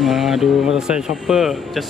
มาดูมอเตอร์ไซค์ช็อปเปอร์จะ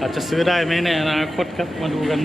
อาจจะซื้อได้ไหมในอนาคตครับมาดูกัน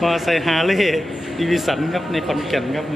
มอเตอร์ไซค์ฮาร์เลย์ดีวิสันครับในขอนแก่นครับ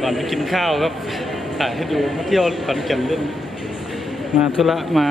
ก่อนไปกินข้าวครับถ่ายให้ดูมาเที่ยวขอนแก่นเล่นมาธุระมา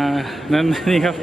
นั่นนี่ครับ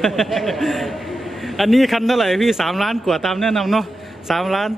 อันนี้คันเท่าไหร่พี่สามล้านกว่าตามแนะนำเนาะสามล้าน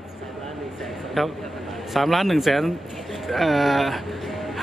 ครับสามล้านหนึ่งแสน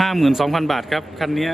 ห้าหมื่นสองพันบาทครับ คันนี้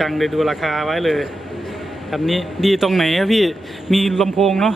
จังๆเลยดูราคาไว้เลย คันนี้ดีตรงไหนครับพี่มีลำโพงเนาะ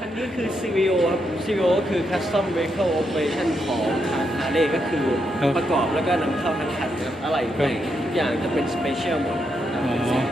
คันนี้คือ CVO ครับ CVO ก็คือ Custom Vehicle Operation ของทาง Harley ก็คือครับประกอบแล้วก็นำเข้าทั้งคันครับอะไรครัใหบม่ทุกอย่างจะเป็น Special หมดนะครับอ๋อ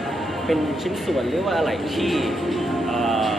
เป็นชิ้นส่วนหรือว่าอะไรที่เอ่อ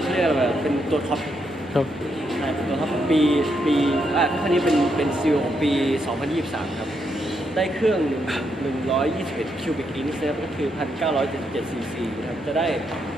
เขาเรียกอะไรเป็นตัวท็อปครับใช่เป็นตัวท็อปปีปีอ่าคันนี้เป็นเป็น CVO ของปี 2023 ครับ ได้เครื่อง 121 cubic inch นะครับก็คือ 1,977 cc นะครับจะได้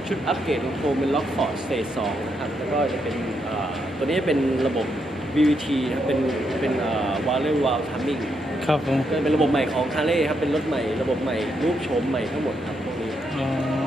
ชุดอัปเกรดของโคมเป็น Lockford Stage 2นะครับแล้วก็จะเป็นเอ่อตัวนี้เป็นระบบ VVT นะครับเป็นเป็นเอ่อ Waller Valve Timing ครับผมก็เป็นระบบใหม่ของ Harley ครับเป็นรถใหม่ระบบใหม่รูปโฉมใหม่ทั้งหมดครับพวกนี้อ๋อ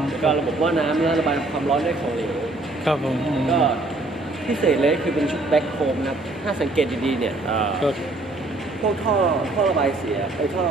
แล้วก็ระบบว่าน้ำและระบายความร้อนได้ของเหลวครับผมอ๋อก็พิเศษเลยคือเป็นชุดแบ็คโคมนะครับถ้าสังเกตดีๆเนี่ยเอ่อครับ พวกท่อท่อระบายเสียไอ้ท่อ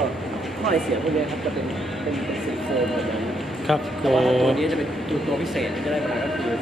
ท่อไอเสียพวกเนี้ยครับจะเป็นเป็นเป็นสีโครมเหมือนกันครับแต่โอ้ว่าตัวนี้จะเป็นตัวตัวพิเศษที่จะได้มาก็คือ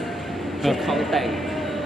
ครัชุบดของแต่ง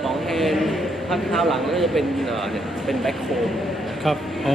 ของแฮนด์พักเท้าหลังก็จะเป็นเอ่อเนี่ยเป็นแบ็คโคมครับโอ้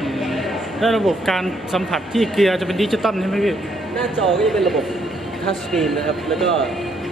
อืมแล้วระบบการสัมผัสที่เกียร์จะเป็นดิจิตอลใช่ไหมพี่หน้าจอก็จะเป็นระบบทัชสกรีนนะครับ แล้วก็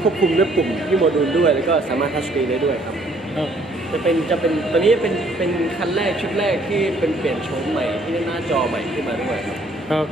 ควบคุมด้วยปุ่มที่โมดูลด้วย แล้วก็สามารถทัชสกรีนได้ด้วยครับ ครับ จะเป็นจะเป็นตัวนี้เป็นเป็นคันแรกชุดแรกที่เป็นเปลี่ยนโฉมใหม่ที่ได้หน้าจอใหม่ขึ้นมาด้วยครับครับ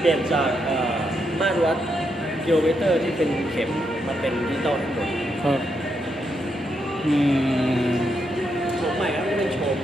เปลี่ยนจากเอ่อมาตรวัดกิโลเมตรที่เป็นเข็มมาเป็นดิจิตอลทั้งหมดครับอืมโฉมใหม่ครับจะเป็นโฉม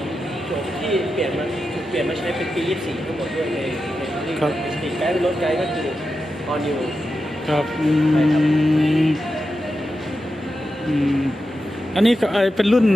โฉมที่เปลี่ยนมาถูกเปลี่ยนมาใช้เป็นปี 24 ทั้งหมดด้วยในในที่เป็นสตรีทไกด์เป็นรถไกด์ก็คือ all new ครับอืใช่ครับมอืม อันนี้ก็เอ่อเป็นรุ่น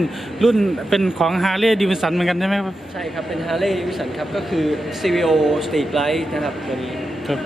รุ่นเป็นของ Harley Davidson เหมือนกันใช่ไหมครับใช่ครับ เป็น Harley Davidson ครับ ก็คือ CVO Street Light นะครับตัวนี้ ครับ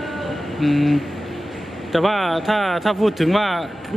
อืมแต่ว่าถ้าถ้าพูดถึงว่า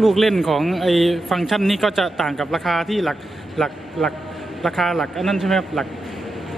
ลูกเล่นของไอ้ฟังก์ชันนี้ก็จะต่างกับราคาที่หลักหลักหลักราคาหลักอันนั้นใช่ไหมครับหลัก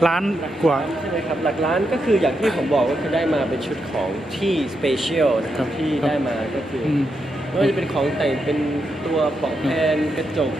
ล้านกว่า ใช่ไหมครับ หลักล้านก็คืออย่างที่ผมบอกก็คือได้มาเป็นชุดของที่ Special นะคครัรับบที่ครับ ได้มาก็คือออืม ไม่ว่าจะเป็นของแต่งเป็นตัวปลอกแผนกระจก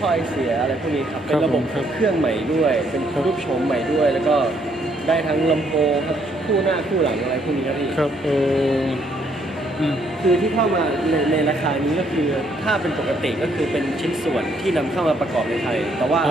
ถ้อยเสียอะไรพวกนี้ครับ เป็นระบบครับเครื่องใหม่ด้วย เป็นครับรูปโฉมใหม่ด้วย แล้วก็ได้ทั้งลำโพงครับคู่หน้าคู่หลังอะไรพวกนี้ครับพี่ครับโอ้อืมคือที่เข้ามาในในราคานี้ก็คือถ้าเป็นปกติก็คือเป็นชิ้นส่วนที่นำเข้ามาประกอบในไทย แต่ว่า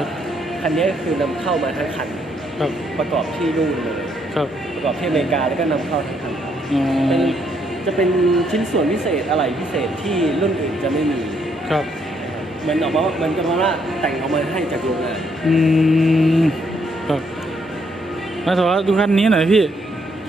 คันนี้ก็คือนำเข้ามาทั้งคันครับประกอบที่นู่นเลยครับประกอบที่อเมริกาแล้วก็นำเข้าทั้งคันครับอ๋อเป็นจะเป็นชิ้นส่วนพิเศษอะไรพิเศษที่รุ่นอื่นจะไม่มีครับ เหมือนออกมาเหมันก็มาว่าแต่งออกมาให้จากโรงงานอืมครับมาถอดูคันนี้หน่อยพี่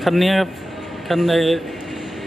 คันนี้ครับ คันใน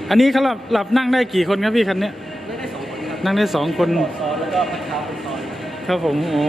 อันนี้เขาหลับหลับนั่งได้กี่คนครับพี่คันเนี้ยไม่ได้สองคนครับนั่งได้สองคนต่อซ้อนแล้วก็พักเท้าเป็นซ้อนครับผมโอ้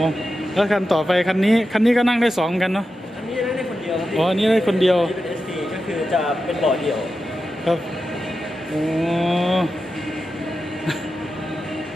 แล้วคันต่อไปคันนี้คันนี้ก็นั่งได้สองกันเนาะอันนี้ได้ได้คนเดียวครับพี่อ๋ออันนี้ได้คนเดียวอันนี้เป็น SD ก็คือจะเป็นบ่อเดี่ยว ครับโอ้เ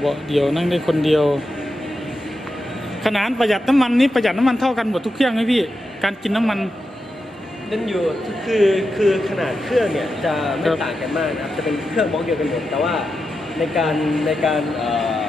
บาะเดียวนั่งได้คนเดียว ขนาดประหยัดน้ำมันนี่ประหยัดน้ำมันเท่ากันหมดทุกเครื่องไหมพี่ การกินน้ำมันนั่นอยู่คือคือขนาดเครื่องเนี่ยจะไม่ครับต่างกันมากนะครับจะเป็นเครื่องบล็อกเดียวกันหมดแต่ว่าในการในการเอ่อ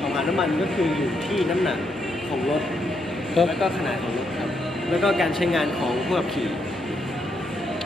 ของหาน้ำมันก็คืออยู่ที่น้ำหนักของรถครับแล้วก็ขนาดของรถครับแล้วก็การใช้งานของผู้ขับขี่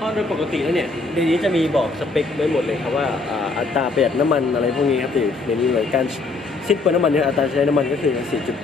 เพราะโดยปกติแล้วเนี่ยในนี้จะมีบอกสเปคไว้หมดเลยครับว่าอ่าอัตราประหยัดน้ำมันอะไรพวกนี้ครับอยู่ในนี้เลยการสิ้นเปลืองน้ำมันเนี่ยอัตราใช้น้ำมันก็คือ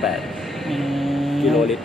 4.8 อืมกิโลลิตร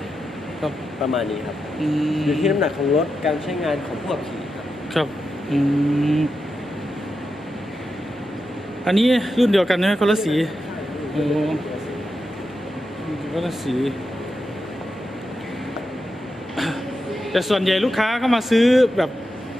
ครับ ประมาณนี้ครับอืมอยู่ที่น้ำหนักของรถการใช้งานของผู้ขับขี่ครับครับอืมอันนี้รุ่นเดียวกันไหมคนละสีโอ้คนละสี แต่ส่วนใหญ่ลูกค้าก็มาซื้อแบบ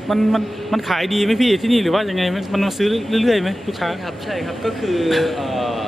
มันมันมันขายดีไหมพี่ที่นี่หรือว่ายังไงมันมันมาซื้อเรื่อยๆไหมลูกค้า ใช่ครับใช่ครับก็คือเอ่อ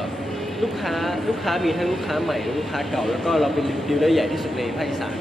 ลูกค้าลูกค้ามีทั้งลูกค้าใหม่และลูกค้าเก่าแล้วก็เราเป็นดีลเลอร์ใหญ่ที่สุดในภาคอีสาน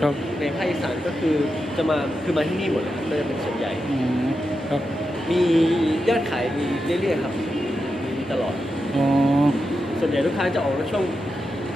ครับในภาคอีสานก็คือจะมาคือมาที่นี่หมดเลยครับก็จะเป็นส่วนใหญ่อ๋อครับมียอดขายมีเรื่อยๆครับมีตลอด อ๋อ ส่วนใหญ่ลูกค้าจะออกในช่วง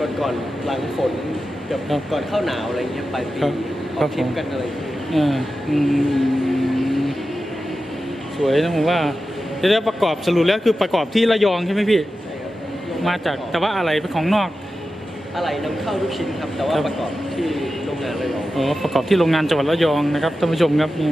ก่อนก่อนๆหลังฝนเกับครับก่อนเข้าหนาวอะไรเงี้ยปลายปีครับอครัอบกทริปผม กันอะไรอย่างเงี้ย อ่าอืมสวยนะผมว่าเดี๋ยวประกอบสรุปแล้วคือประกอบที่ระยองใช่ไหมพี่ ใช่ครับมาจากแต่ว่าอะไรเป็นของนอก อะไรนำเข้าทุกชิ้นครับ แต่ว่าครับ ประกอบที่โรงงานเลยหรองอ๋อประกอบที่โรงงานจังหวัดระยองนะครับท่านผู้ชมครับนี่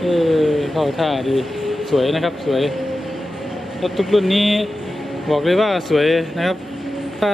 เออเข้าท่าดีสวยนะครับสวยรถทุกรุ่นนี้บอกเลยว่าสวยนะครับ ถ้า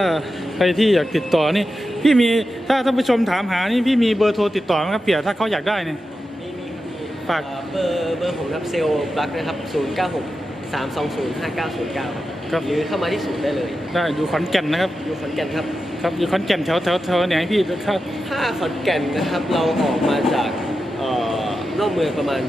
ใครที่อยากติดต่อนี่ พี่มีถ้าท่านผู้ชมถามหานี่พี่มีเบอร์โทรติดต่อไหมครับเผื่อถ้าเขาอยากได้เนี่ย มีมีครับมีฝาก เอ่อเบอร์เบอร์ผมครับเซลล์บลักนะครับ 0 9 6 3 2 0 5 9 0 9ครับ หรือเข้ามาที่ศูนย์ได้เลยได้อยู่ขอนแก่นนะครับ อยู่ขอนแก่นครับ ครับอยู่ขอนแก่นแถวแถวแถวไหนพี่ถ้าถ้าขอนแก่นนะครับเราออกมาจากเอ่อนอกเมืองประมาณ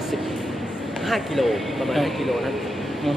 15 กิโลประมาณ 5 กิโลนั้น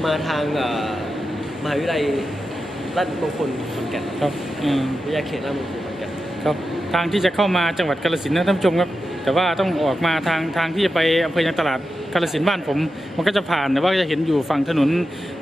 มาทางเอ่อมหาวิทยาลัยราชมงคลขอนแก่นครับอืมวิทยาเขตราชมงคลขอนแก่น ครับทางที่จะเข้ามาจังหวัดกาฬสินธุ์นะท่านผู้ชมครับ แต่ว่าต้องออกมาทางทางที่จะไปอำเภอยางตลาดกาฬสินธุ์บ้านผม มันก็จะผ่านแต่ว่าจะเห็นอยู่ฝั่งถนน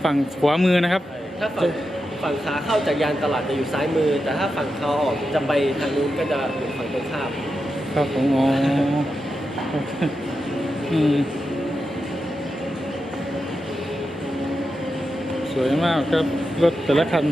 ฝั่งขวามือนะครับ ถ้าฝั่งฝั่งขาเข้าจากยานตลาดจะอยู่ซ้ายมือ แต่ถ้าฝั่งเขาออกจะไปทางนู้นก็จะอยู่ฝั่งตรงข้ามครับผมอ๋ออืมสวยมากครับรถแต่ละคัน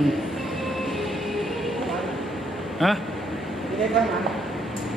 ฮะ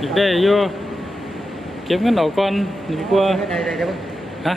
อีกได้อยู่เก็บเงินออกก่อนดีกว่าได้ได้ได้ปะฮะ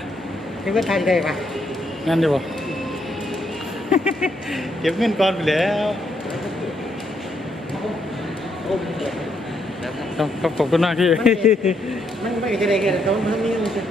เก็บเงินไทยได้ปะงั้นดีบ่เก็บเงินก่อนไปแล้วนะครับครับครับขอบคุณมากพี่มันไม่จะได้กันแต่มันมีมันจะ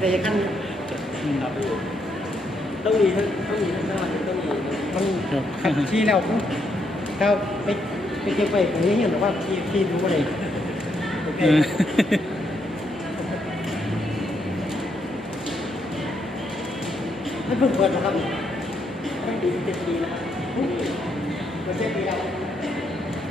แต่ยังขั้นครับต้องมีทั้งต้องมีทั้งหน้าต้องมีมันครับที่เราถ้าไปไป เก็บไปผมนี่เห็นแต่ว่าที่ที่รู้อะไรโอเคเออไม่เพิ่งเปิดนะครับไม่ดีเจ็ดปีแล้วเปิดเจ็ดปีแล้ว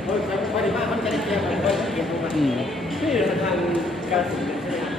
เฮ้ยพอดีมากมันจะได้เกี่ยวกันเปิดเกี่ยวกันอืมนี่ทางการสื่อใช่ไหมครับ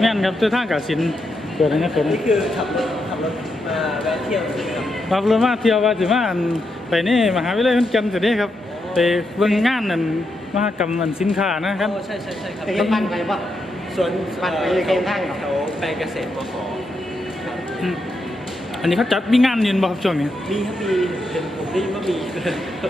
แม่นครับเจอท่างกับสินเกิดอะไรนะเกิดอะไรนี่คือขับรถขับรถมาแวะเที่ยวใช่ไหมครับรับเรือมาเที่ยวว่าสิมาอันไปนี่มหาวิทยาลัยขอนแก่นสินี่ครับ ไปเบิ่งงานนั่นมหกรรมอันสินค้านะครับ โอ้ใช่ใช่ใช่ครับไปเห็นบ้านไปปะส่วนบ้านไปเกมทางเหรอ แถวแปลงเกษตรมขอืมอันนี้เขาจัดมีงานยืนบ่ครับช่วงนี้ มีครับมีเห็นผมได้ยินว่ามี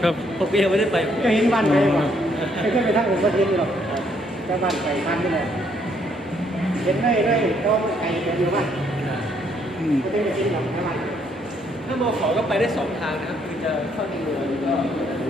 ครับ ผมก็ยังไม่ได้ไปก็เห็นบ้านไปปะไปขึ้นไปทางอื่นก็เห็นหรอกแต่บ้านไปบ้านไม่ได้เห็นได้ได้ก็ไกลกันอยู่บ้านอืมก็ต้องไปกินหรอกนะบ้านถ้ามขก็ไปได้สองทางนะครับคือจะเข้าในเมืองก็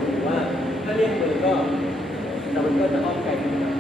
หรือว่า ถ้าเลี่ยงเมืองก็แต่มันก็จะอ้อมไกลนิดหน่อย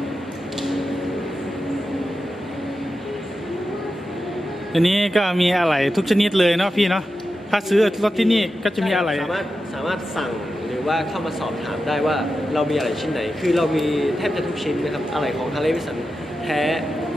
อันนี้ก็มีอะไรทุกชนิดเลยเนาะพี่เนาะถ้าซื้อรถที่นี่ก็จะมีอะไร สามารถสามารถสั่งหรือว่าเข้ามาสอบถามได้ว่าเรามีอะไรชิ้นไหน คือเรามีแทบจะทุกชิ้นนะครับ อะไรของฮาร์เลย์วิสันแท้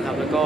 ครับ แล้วก็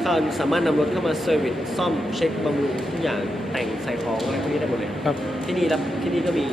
เขาสามารถนำรถเข้ามาเซอร์วิสซ่อมเช็คบำรุงทุกอย่างแต่งใส่ของอะไรพวกนี้ได้หมดเลยครับ ที่นี่รับที่นี่ก็มี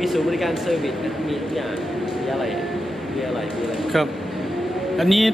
มีศูนย์บริการเซอร์วิสนะมีทุกอย่างมีอะไรมีอะไรมีอะไร ครับ อันนี้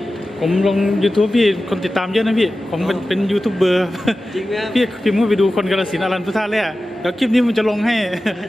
ผมลง YouTube พี่คนติดตามเยอะนะพี่ ผมเป็นอ๋อ เป็นยูทูบเบอร์จริงไหมครับ พี่พิมพ์เข้าไปดูคนกาลสินธุ์อรันพุทธาแร่เดี๋ยวคลิปนี้มันจะลงให้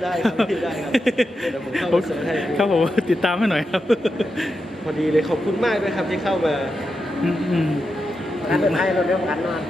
ได้ครับพี่ได้ครับเดี๋ยวผมเข้าไปเสิร์ชให้ ครับผมติดตามให้หน่อยครับพอดีเลยขอบคุณมากด้วยครับที่เข้ามาอืมอืม ร้านเดินไทยเราเรียกกันนอน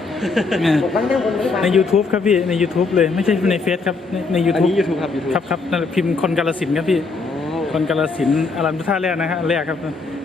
ผมฟังเรื่องคนนี้มาใน YouTube ครับพี่ใน YouTube เลยไม่ใช่ในเฟซครับในในอัน YouTube นี้ YouTube ครับ YouTube ครับครับนั่นแหละพิมพ์คนกาลสินธุ์ครับพี่ อ๋อคนกาลสินธุ์อรันพุทธาแร่นะฮะแรกครับ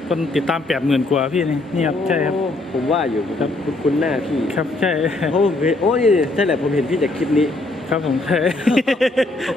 คนติดตามแปดหมื่นกว่าพี่นี่นี่ครับใช่ครับ โอ้ผมว่าอยู่ผมครับ คุ้นคุ้นหน้าพี่ครับใช่ เพราะผมเห็นโอ้นี่ใช่แหละผมเห็นพี่จากคลิปนี้ ครับผมใช่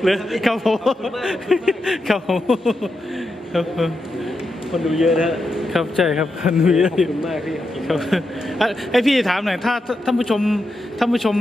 เหลือครับผมขอบคุณมากขอบคุณมากครับผมครับผมคนดูเยอะนะฮะ ครับใช่ครับหนุยขอบคุณมากพี่ขอบคุณครับมากอะให้พี่ถามหน่อยถ้าถ้าท่านผู้ชมท่านผู้ชม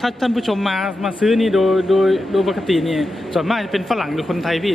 ถ้าท่านผู้ชมมามาซื้อนี่โดยโดยโดยปกตินี่ส่วนมากจะเป็นฝรั่งหรือคนไทยพี่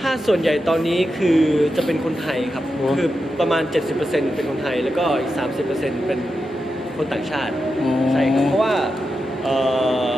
ถ้าส่วนใหญ่ตอนนี้คือจะเป็นคนไทยครับโอ้คือประมาณ 70%เป็นคนไทยแล้วก็อีก 30%เป็นคนต่างชาติอ๋อใช่ครับเพราะว่าเอ่อ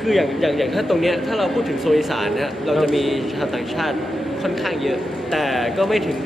คืออย่างอย่างอย่างถ้าตรงเนี้ยถ้าเราพูดถึงโซนอีสานเนี่ยเราจะมีชาวต่างชาติค่อนข้างเยอะ แต่ก็ไม่ถึง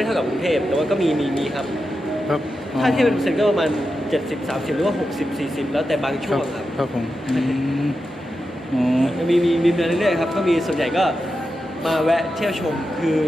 ไม่เท่ากับกรุงเทพแต่ว่าก็มีมีมีครับ ครับถ้าเทียบเป็นเปอร์เซ็นต์ก็ประมาณ 70 30 หรือว่า 60 40 แล้วแต่บางคช่รัวบงครับครับผมอืมอ๋อยังมีมีมีมาเรื่อยๆครับก็มีส่วนใหญ่ก็มาแวะเที่ยวชมคือ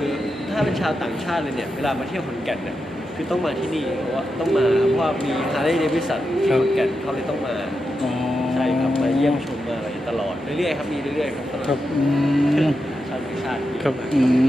ถ้าเป็นชาวต่างชาติเลยเนี่ยเวลามาเที่ยวขอนแก่นเนี่ยคือต้องมาที่นี่เพราะว่าต้องมาเพราะว่ามีฮาร์เลย์เดวิสันที่ขอนแก่นเขาเลยต้องมาอ๋อใช่ครับมาเยี่ยมชมมาอะไรตลอดเรื่อยๆครับมีเรื่อยๆครับตลอดครับอืมชาวต่างชาติครับอืม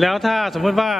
แล้วถ้าสมมติว่า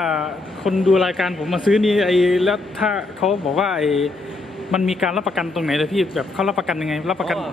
คนดูรายการผมมาซื้อนี่ไอ้แล้วถ้าเขาบอกว่าไอ้มันมีการรับประกันตรงไหนเลยพี่แบบเขารับประกันยังไง รับประกันอ๋อ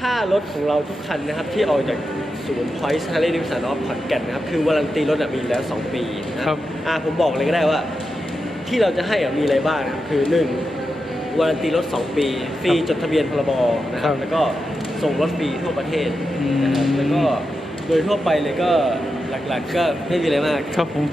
ถ้ารถของเราทุกคันนะครับที่ออกจากศูนย์ Point Harley Davidson of ขอนแก่นนะครับคือวารันตีรถอะมีแล้ว 2 ปีนะครับอ่าผมบอกเลยก็ได้ว่า ที่เราจะให้อะมีอะไรบ้างนะครับคือ 1. วารันตีรถ 2 ปี ฟรีจดทะเบียนพรบนะครัครับบแล้วก็ส่งรถฟรีทั่วประเทศอืมนะครับแล้วก็โดยทั่วไปเลยก็ หลักๆ ก็ไม่มีอะไรมาก ครับผม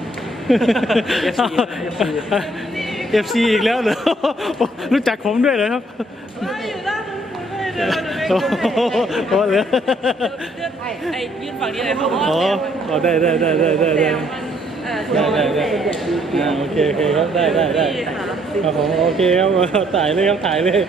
FC FC FC อีกแล้วเหรอ รู้จักผมด้วยเหรอครับอยู่ด้านนู้นเลยเดี๋ยวหนูไปโอ้โหโอ้เหรอเลือกไอ้ยื่นฝั่งนี้เลยเพราะว่าอ๋อเสียงมันอ๋อได้ได้ได้ได้ได้เสีได้ยงมันเอ่อได้ได้ได้อ่าโอเคโอเคครับได้ได้ได้ดีค่ะครับผมโอเคครับถ่ายเลยครับถ่ายเลย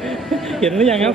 เห็นหรือยังครับ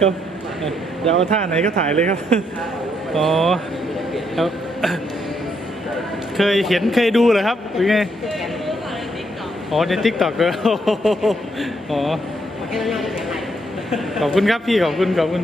ครับจะเอาท่าไหนก็ถ่ายเลยครับอ๋อ ครับ เคยเห็นเคยดูเหรอครับหรือไงอ๋อในทิกตอกเลยอ๋อแค่นั้นยังไม่แข็งไรขอบคุณครับพี่ขอบคุณขอบคุณ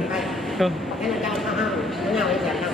ครับแค่นั้นยังห้าห้าไม่เอาไม่แข็งนั่ง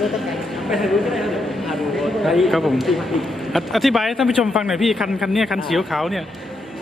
รู้ตั้งแต่ไปทางนู้นก็ได้ครับเดี๋ยวผมพาดูรถอันนี้ครับผมออธิบายให้ท่านผู้ชมฟังหน่อยพี่คันคันเนี้ยคันสีขาวๆเนี่ย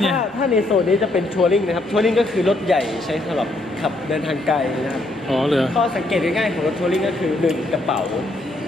เนี่ยถ้าถ้าในโซนนี้จะเป็นทัวริงนะครับทัวริงก็คือรถใหญ่ใช้สำหรับขับเดินทางไกลนะครับอ๋อเหรอข้อสังเกตง่ายๆของรถทัวริงก็คือหนึ่งกระเป๋า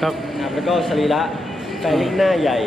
ครับนะครับแล้วก็สรีระแฟลิงหน้าใหญ่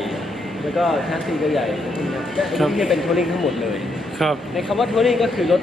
แล้วก็แชสซีก็ใหญ่นะครับอันนี้เป็นทัวริงทั้งหมดเลย ครับ ในคำว่าทัวริงก็คือรถ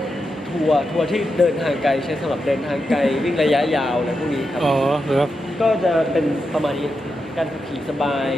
ทัวร์ทัวร์ที่เดินทางไกลใช้สำหรับเดินทางไกลวิ่งระยะยาวอะไรพวกนี้ครับอ๋อเหรอครับก็จะเป็นประมาณนี้การขับขี่สบาย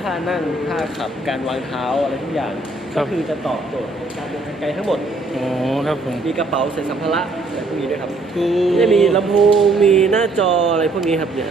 ท่านั่งท่าขับการวางเท้าอะไรทุกอย่างครั ก็บคือจะตอบโจทย์ของการเดินทางไกลทั้งหมดอ๋อครับผมมีกระเป๋าใส่สัมภาระอะไรพวกนี้ด้วยครับกูจะมีลำโพงมีหน้าจออะไรพวกนี้ครับเนี่ย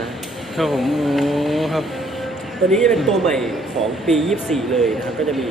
ครับผมโอ้ครับตัวนี้จะเป็นตัวใหม่ของปี 24 เลยนะครับ ก็จะมี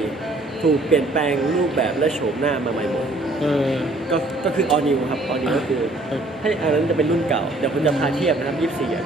ถูกเปลี่ยนแปลงรูปแบบและโฉมหน้ามาใหม่หมดเออก็ก็คือ all new ครับ all new ก็คือครับให้อันนั้นจะเป็นรุ่นเก่า เดี๋ยวผมจะพาเทียบนะครับ 24 กับ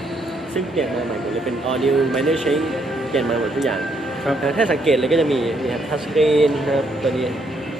23 ซึ่งเปลี่ยนมาใหม่หมดเลยเป็น all new minor change เปลี่ยนมาหมดทุกอย่าง ครับ นะถ้าสังเกตเลยก็จะมีนี่ครับทัชสกรีนนะครับตัวนี้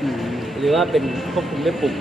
อืมหรือว่าเป็นควบคุมด้วยปุ่ม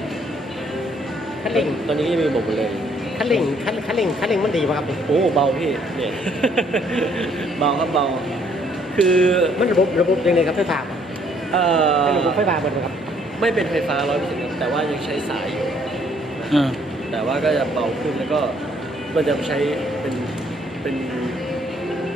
คันเร่งตัวนี้ก็จะมีหมดเลย คันเร่งคันคันเร่งคันเร่งมันดีป่ะครับโอ้เบาพี่เนี่ย เบาครับเบา คือมันระบบระบบยังไงครับไฟฟ้าป่ะเอ่อเป็นระบบไฟฟ้าหมดครับไม่เป็นไฟฟ้าร้อยเปอร์เซ็นต์แต่ว่ายังใช้สายอยู่ อ่าแต่ว่าก็จะเบาขึ้นแล้วก็มันจะใช้เป็นเป็น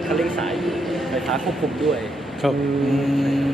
คันเร่งสายอยู่ ไฟฟ้าควบคุมด้วย ครับอื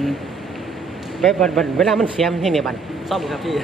มเวลาเวลามันเสียมที่เนี่ยบันซ่อมครับพี่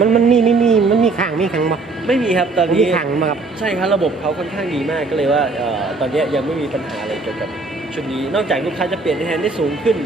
มันมันมีมีมีมันมีข้างมีข้างบ่ไม่มีครับตอนมันนี้มีข้างมาครับใช่ครับระบบเขาค่อนข้างดีมากก็เลยว่าเอ่อตอนเนี้ยยังไม่มีปัญหาอะไรเกี่ยวกับชุดนี้ นอกจากลูกค้าจะเปลี่ยนแฮนด์ได้สูงขึ้น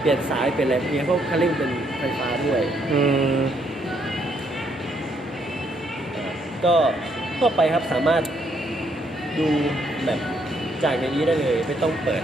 เปลี่ยนสายเปลี่ยนอะไรพวกนี้เพราะคันเร่งเป็นไฟฟ้าด้วยอืมก็ทั่วไปครับสามารถดูแบบจากในนี้ได้เลย ไม่ต้องเปิด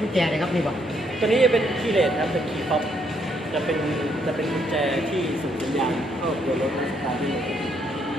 กุญแจเลยครับนี่บ่ตัวนี้จะเป็นคีย์เลสครับเป็นคีย์ฟ็อปจะเป็นจะเป็นกุญแจที่ส่งสัญญาณเข้าตัวรถสตาร์ทได้เลย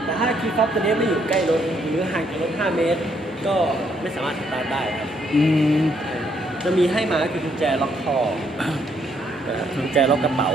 แต่ถ้าคีย์ฟ็อปตัวนี้ไม่อยู่ใกล้รถหรือห่างจากรถ 5 เมตร ก็ไม่สามารถสตาร์ทได้ครับอืมจะมีให้มาก็คือกุญแจล็อกคอนะครับกุญแจล็อกกระเป๋า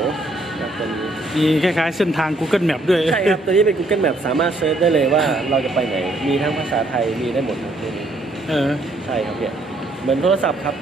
ครับตัวนี้ มีคล้ายๆเส้นทาง Google Map ด้วย ใช่ครับ ตัวนี้เป็น Google Map สามารถเซิร์ชได้เลยว่าเราจะไปไหน มีทั้งภาษาไทย มีได้หมดครับตัวนี้เออ ใช่ครับเนี่ย เหมือนโทรศัพท์ครับ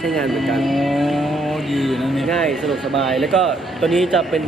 ใช้งานเหมือนกันอ๋อดีอยู่นะเนี่ย ง่ายสะดวกสบาย แล้วก็ตัวนี้จะเป็น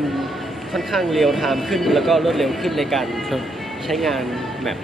ค่อนข้างเรียวไทม์ขึ้น แล้วก็รวดเร็วขึ้นในการครับใช้งานแมป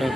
ครับ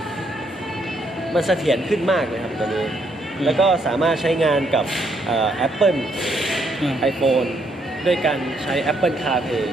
มันเสถียรขึ้นมากเลยครับตัวนี้อืมแล้วก็สามารถใช้งานกับแอปเปิลอ่า iPhone ด้วยการใช้ Apple CarPlay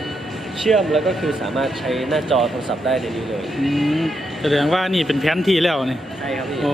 เชื่อมแล้วก็คือสามารถใช้หน้าจอโทรศัพท์ได้ในนี้เลย อืมแสดงว่านี่เป็นแผนที่แล้วนี่ใช่ครับพี่ โอ้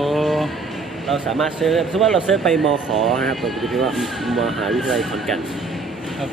เราสามารถเซิร์ชสมมติว่าเราเซิร์ชไปมขอนะครับผมจะพิมพ์ว่ามหาวิทยาลัยขอนแก่นครับ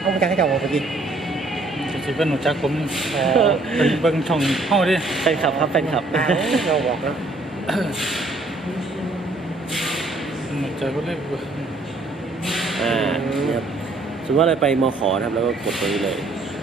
เอาไปจักให้เจ้าบอกเมื่อกี้จะสิเป็นหนูจักผมเอ่อเป็นเบิ่งช่องเฮาดิแฟนคลับครับแฟนคลับอ่าเราบอกแล้วหนูจักก็เลยเบิ่ง อ่าเนี่ยครับสมมติว่าเราไปมขนะครับแล้วก็กดตรงนี้เลย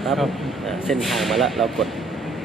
ครับอ่าเส้นทางมาแล้วเรากด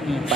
อืมไป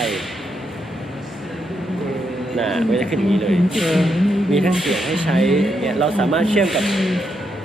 น่ะมันจะขึ้นอย่างนี้เลย เออมีทั้งเสียงให้ใช้เนี่ยเราสามารถเชื่อมกับ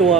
ตัว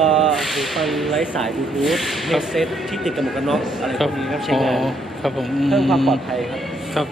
หูฟังไร้สายบลูทูธเฮดเซ็ตที่ติดกับหมวกกันน็อกอะไรพวกนี้ครับใช้งานอ๋อครับผมเพิ่มความปลอดภัยครับ ครับ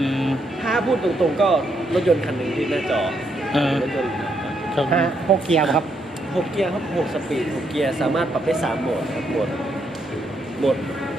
อืมถ้าพูดตรงๆก็รถยนต์คันหนึ่งที่หน้าจอเออรถยนต์ครับฮะพวกเกียร์ครับ หกเกียร์ครับหกสปีดหกเกียร์สามารถปรับได้สามโหมดครับโหมดโหมด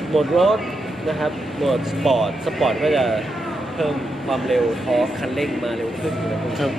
โหมดรถนะครับโหมดสปอร์ตสปอร์ตก็จะเพิ่มความเร็วทอร์คคันเร่งมาเร็วขึ้นนะครับครับ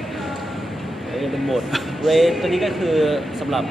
แล้วยังเป็นโหมดเรนตัวนี้ก็คือสำหรับ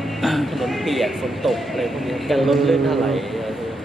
ถนนเปียกฝนตกอะไรพวกนี้กันรถลื่นถลายอะไรพวกนี้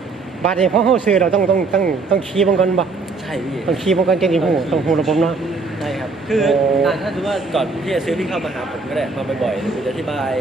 บาดนี้เพราะเขาซื้อเราต้องต้องต้องต้องขี่มันก่อนบ่ใช่พี่ต้องขี่มันก่อนจังสิฮู้ต้องฮู้ระบบเนาะ ใช่ครับ คือโอ้อะถ้าสมมติว่าก่อนที่จะซื้อพี่เข้ามาหาผมก็ได้มาบ่อยๆผมจะอธิบาย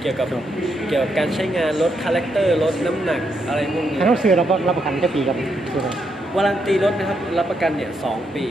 เกี่ยวกับเกี่ยวกับการใช้งานรถคาแรคเตอร์รถน้ำหนักอะไรพวกนี้ถ้าเราซื้อเรารับประกันจะปีกับซื้อมาวารันตีรถนะครับรับประกันเนี่ยสองปี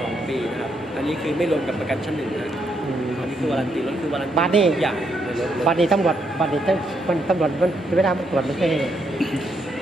สองปีนะครับ อันนี้คือไม่รวมกับประกันชั้นหนึ่งนะอืม อันนี้คือวารันตีรถคือวารันตีบาทนี่ทุกอย่างในรถเลยบาดนี้ตำรวจบาดนี้ตั้งมันตำรวจมันเวลามันตรวจมันไม่ให้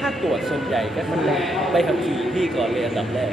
ถ้าตรวจส่วนใหญ่ก็คือใบขับขี่พี่ก่อนเลยอันดับแรก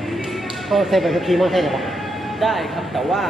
เขาใส่ใบขับขี่มอเตอร์ไซค์ได้บ่ ได้ครับแต่ว่า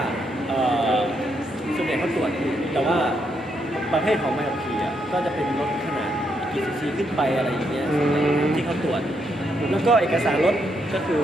เอ่อส่วนใหญ่เขาตรวจอยู่แต่ว่าประเภทของใบขับขี่อะก็จะเป็นรถขนาดกี่ซีซีขึ้นไปอะไรอย่างเงี้ยที่เขาตรวจ แล้วก็เอกสารรถก็คือ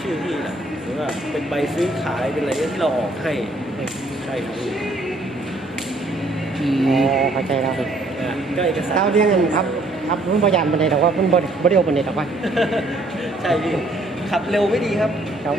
ชื่อที่นะหรือว่าเป็นใบซื้อขายเป็นอะไรเงี้ยที่เราออกให้ใช่ครับอือ๋อมเข้าใจแล้วอ่าก็เอกสารเท่าเรียงกันครับครับมันบ่ยานบันไดดอกว่ามันบ่บ่ได้เอาบันไดดอกว่า ใช่พี่ขับเร็วไม่ดีครับ ครับ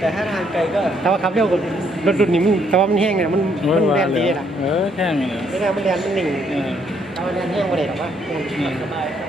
แต่ถ้าทางไกลก็แต่ว่าขับเร็วกว่ารถรุ่นนี้มันแต่ว่ามันแห้งเนี่ยมันโอ้ยมันว่าแล่นเลดียล่ะเออแค่นี้นะไม่ได้มันแล่นมันนิ่งเออแต่ว่าแล่นแห้งบ่ได้ดอกว่าอืมสบายครับ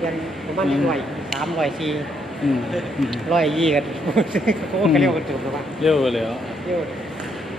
แล่นประมาณ100 300 4อืมอืมร้อยยี่กันเขาก็เร็วกันจุดหรือเปล่าเร็วเลยเหรอเร็ว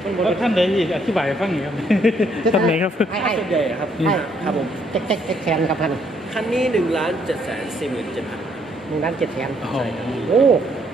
มันบนแล้วท่านใดอีกอธิบายให้ฟังหน่อยครับท่านไหนครับให้ถ้าให้ส่วนใหญ่อะครับให้ครับผมแจ็คแจ็คแจ็คแสนครับท่านคันนี้หนึ่งล้านเจ็ดแสนสี่หมื่นเจ็ดพันหนึ่งล้านเจ็ดแสนอ๋อโอ้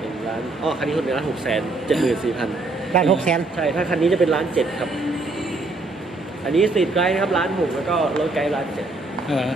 หนึ่ง ล้านอ๋อคันนี้คนหนึ่งล้านหกแสนเจ็ดหมื่นสี่พันล้านหกแสนใช่ถ้าคันนี้จะเป็นล้านเจ็ดครับ อันนี้สตรีทไกด์นะครับล้านหกแล้วก็รถไกด์ล้านเจ็ดเออ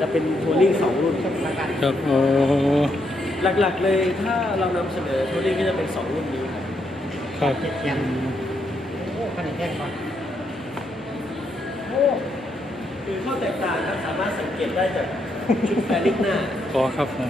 จะเป็นทัวริงสองรุ่นครับโอ้หลักๆเลยถ้าเรานำเสนอทัวริงก็จะเป็นสองรุ่นนี้ครับครับเจ็ดแสนโอ้ขนาดแพงก่อนโอ้คือข้อแตกต่างครับสามารถสังเกตได้จากชุดแฟลิกหน้าขอครับผม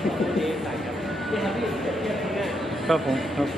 ของรุ่นนี้ต่างกันนี่ครับ พี่เปรียบเทียบง่ายๆครับผมครับ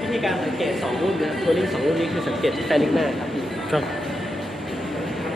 วิธีการสังเกต2รุ่นนะตัวนี้2รุ่นนี้คือสังเกตที่แฟลิกหน้าครับครับ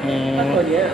อ๋อถ้าตัวเนี้ย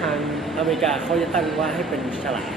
ทางอเมริกาเขาจะตั้งว่าให้เป็นฉลาม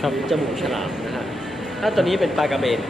ครับหรือจมูกฉลามนะฮะถ้าตัวนี้เป็นปลากระเบน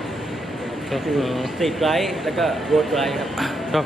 ครับคือเออสตรีทไรท์แล้วก็โรดไรท์ครับครับ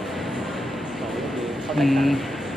สองรุ่นนี้เขาแตอืกต่างม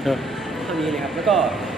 ครับเท่านี้เลยครับแล้วก็เอ่อ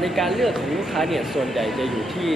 ในการเลือกของลูกค้าเนี่ยส่วนใหญ่จะอยู่ที่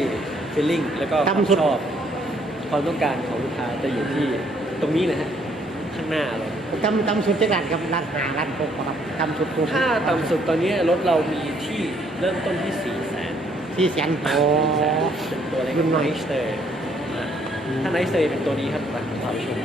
feeling แล้วก็ความชอบความต้องการของลูกค้าจะอยู่ที่ตรงนี้เลยฮะข้างหน้าเราตำตำสุดจักรานครับร้านหาร้านโกกครับตำสุดโกถ้าต่ำสุดตอนนี้รถเรามีที่เริ่มต้นที่4ี่แสนสี่แสนโอ้เป็นตัวเล็กรุ่นใหม่ไนท์เตอร์ถ้าไนท์เตอร์เป็นตัวนี้ครับมาพาไปชม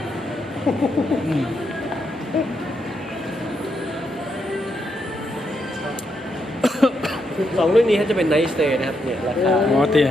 สองรุ่นนี้ครับจะเป็นไนท์เตอร์นะครับเนี่ยราคาอ๋อเตีย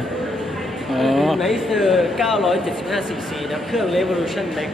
อ๋อไนท์เตอร์975 cc นะครับเครื่อง Revolution Max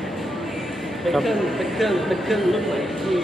เป็นเครื่องเป็นเครื่องเป็นเครื่องรุ่นใหม่ที่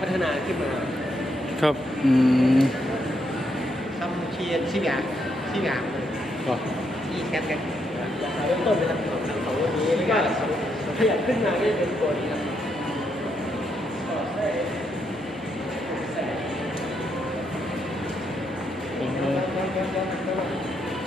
พัฒนาขึ้นมา ครับอืมตำเชียนสี่อย่างสี่อย่างอ๋อสี่แสนกันราคาเริ่มต้นนะครับของสองรุ่นนี้แล้วก็ขยับขึ้นมาก็จะเป็นตัวนี้ครับ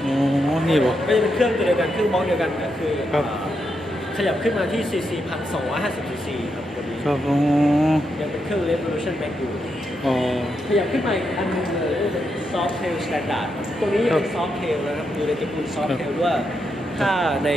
อ๋อ นี่บ่ก็จะเป็นเครื่องตัวเดียวกัน เครื่องบล็อกเดียวกันก็คือครับ อ่าขยับขึ้นมาที่ cc 1,250 cc ครับตัวนี้ครับอ๋อยังเป็นเครื่อง Revolution Max อยู่ อ๋อ ขยับขึ้นมาอีกอันหนึงเลยก็เป็น Soft Tail Standard ตัวนี้ยังเป็น Soft Tail นะครับอยู่ในตระกูล Soft Tail ด้วย ถ้าใน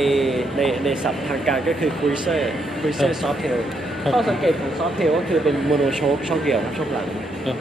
ในในศัพท์ทางการก็คือ Cruiser Cruiser Soft Tail ครับ ข้อสังเกตของซอฟต์เทลก็คือเป็นโมโนโชคช่องเดียวครับช่องหลัง ครับ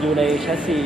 อยู่ในแชสซี